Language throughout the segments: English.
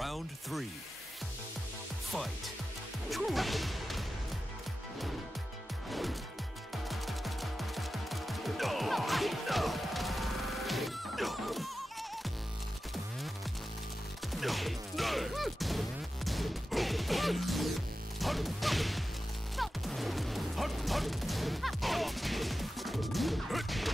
Round three. Fight.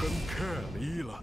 จบกันแค่นี้ล่ะ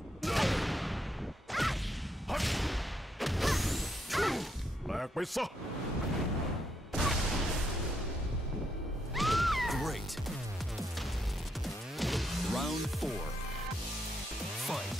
แหลกไปซะ Great. Round four. Fight.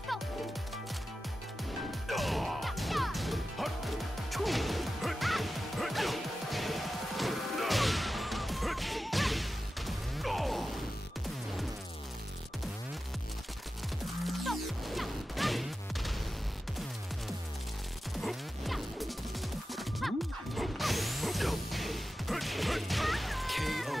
KO.